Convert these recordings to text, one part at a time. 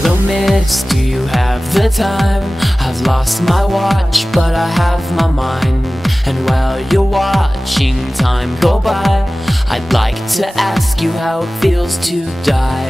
Hello miss, do you have the time? I've lost my watch, but I have my mind And while you're watching time go by I'd like to ask you how it feels to die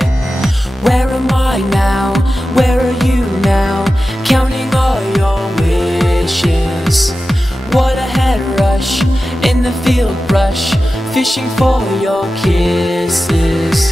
Where am I now? Where are you now? Counting all your wishes What a head rush in the field brush Fishing for your kisses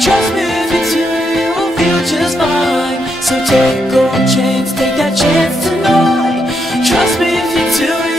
just believe in you will feel just fine. So take a chance take that chance to Trust me believe in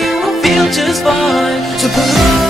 you will feel just fine. To put